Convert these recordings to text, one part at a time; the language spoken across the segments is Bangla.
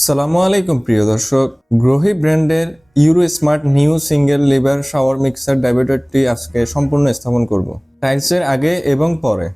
সালামু আলাইকুম, প্রিয় দর্শক। গ্রোহি ব্র্যান্ডের euro smart new single lever shower mixer ডাইভেটরটি আজকে সম্পূর্ণ স্থাপন করব। টাইলসের আগে এবং পরে।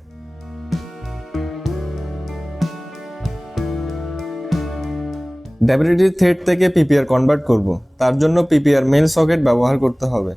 ডায়াবেটিস থ্রেড থেকে পিপিআর কনভার্ট করব। তার জন্য পিপিআর মেল সকেট ব্যবহার করতে হবে।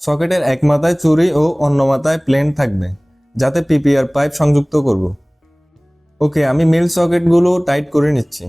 সকেটের এক মাথায় চুরি ও অন্য মাথায় প্লেন থাকবে, যাতে পিপিআর পাইপ সংযুক্ত করব। ওকে, আমি মেল সকেটগুলো টাইট করে নিচ্ছি।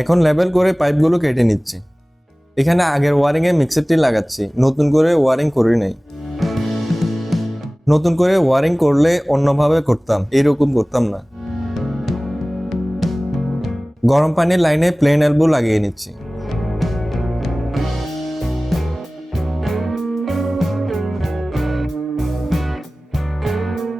এখন লেবেল করে পাইপগুলো কেটে নিচ্ছি। এখানে আগের ওয়ারিংয়ে মিক্সারটি লাগাচ্ছি। নতুন করে ওয়ারিং করি নাই। নতুন করে ওয়ারিং করলে অন্যভাবে করতাম। এইরকম করতাম না। গরম পানির লাইনে প্লেন এলবো লাগিয়ে নিচ্ছি।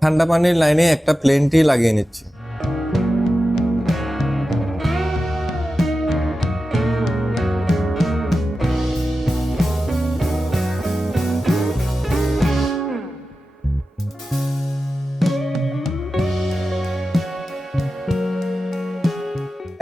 ঠান্ডা পানির লাইনে একটা প্লেনটি লাগিয়ে নিচ্ছি।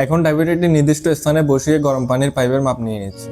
এখন ডায়াবেটিসটি নির্দিষ্ট স্থানে বসিয়ে গরম পানির পাইপের মাপ নিয়ে নিচ্ছি।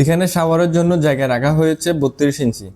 এখানে শাওয়ারের জন্য জায়গা রাখা হয়েছে বত্রিশ ইঞ্চি।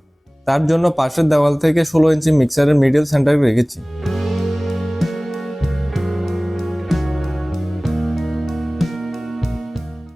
তার জন্য পাশের দেওয়াল থেকে ষোলো ইঞ্চি মিক্সারের মিডিল সেন্টার রেখেছি।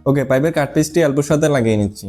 ওকে পাইপের কাটপিসটি অল্প সাথে লাগিয়ে নিচ্ছি।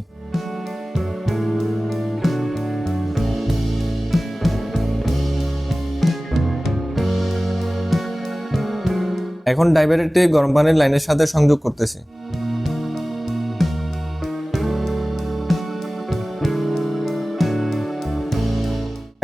এখন ডাইভারেটটি গরম পানির লাইনের সাথে সংযোগ করতেছি।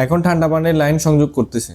এখন ঠান্ডা পানির লাইন সংযোগ করতেছি।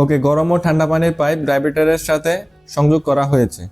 ওকে, গরম ও ঠান্ডা পানির পাইপ ডাইভেটারের সাথে সংযোগ করা হয়েছে।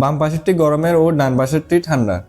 বাম পাশেরটি গরমের ও ডান পাশেরটি ঠান্ডার।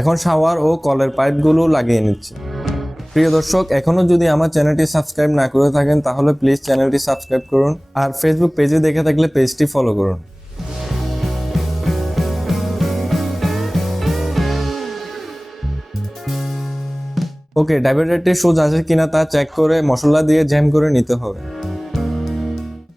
এখন শাওয়ার ও কলের পাইপগুলো লাগিয়ে নিচ্ছি। প্রিয় দর্শক এখনও যদি আমার চ্যানেলটি সাবস্ক্রাইব না করে থাকেন, তাহলে প্লিজ চ্যানেলটি সাবস্ক্রাইব করুন আর ফেসবুক পেজে দেখে থাকলে পেজটি ফলো করুন। ওকে ডায়াবেটারটি সোজা আছে কিনা তা চেক করে মশলা দিয়ে জ্যাম করে নিতে হবে।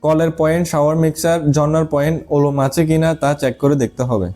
কলের পয়েন্ট শাওয়ার মিক্সার জন্নার পয়েন্ট ওলম আছে কিনা তা চেক করে দেখতে হবে।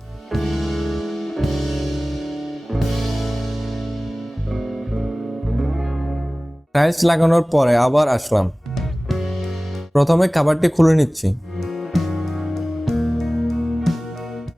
টাইলস লাগানোর পরে আবার আসলাম। প্রথমে কাবারটি খুলে নিচ্ছি।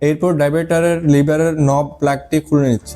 এরপর ডাইভেটারের লিভারের নব প্লাগটি খুলে নিচ্ছি।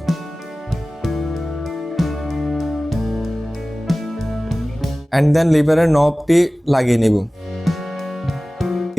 অ্যান্ড দেন লিভারের নবটি লাগিয়ে নিব।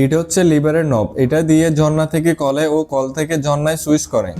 এটা হচ্ছে লিভারের নব। এটা দিয়ে ঝর্ণা থেকে কলে ও কল থেকে ঝর্ণায় সুইচ করে।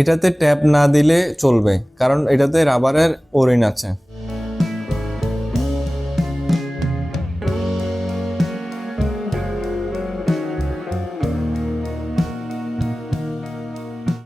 এটাতে ট্যাপ না দিলে চলবে, কারণ এটাতে রাবারের ওরিন আছে।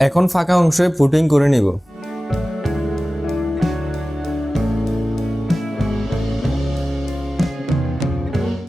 এখন ফাঁকা অংশে ফুটিং করে নিব।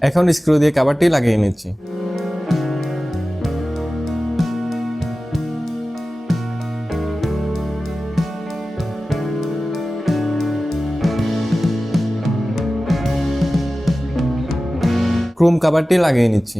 এখন স্ক্রু দিয়ে কাবারটি লাগিয়ে নিচ্ছি। ক্রোম কাবারটি লাগিয়ে নিচ্ছি।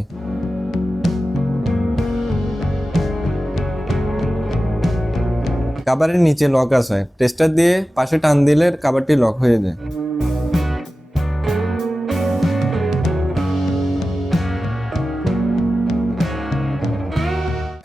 কাবারের নিচে লক আছে। টেস্টার দিয়ে পাশে টান দিলে কাবারটি লক হয়ে যায়।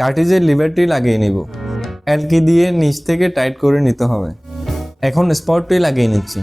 কার্টিজের লিভারটি লাগিয়ে নিব। অ্যালকি দিয়ে নিচ থেকে টাইট করে নিতে হবে। এখন স্পটটি লাগিয়ে নিচ্ছি।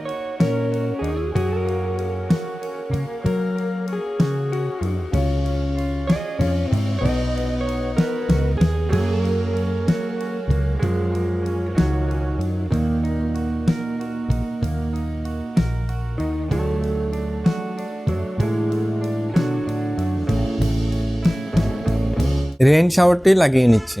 রেইন শাওয়ারটি লাগিয়ে নিচ্ছি।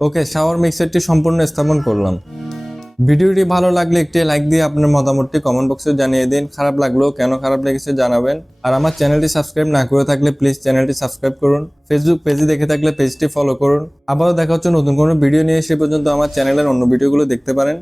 ওকে শাওয়ার মিক্সারটি সম্পূর্ণ স্থাপন করলাম। ভিডিওটি ভালো লাগলে একটি লাইক দিয়ে আপনার মতামতটি কমেন্ট বক্সে জানিয়ে দিন। খারাপ লাগল কেন খারাপ লেগেছে জানাবেন। আর আমার চ্যানেলটি সাবস্ক্রাইব না করে থাকলে প্লিজ চ্যানেলটি সাবস্ক্রাইব করুন। ফেসবুক পেজে দেখে থাকলে পেজটি ফলো করুন। আবারও দেখা হচ্ছে নতুন কোনো ভিডিও নিয়ে, সে পর্যন্ত আমার চ্যানেলের অন্য ভিডিওগুলো দেখতে পারেন।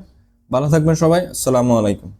ভালো থাকবেন সবাই, আসসালামু আলাইকুম।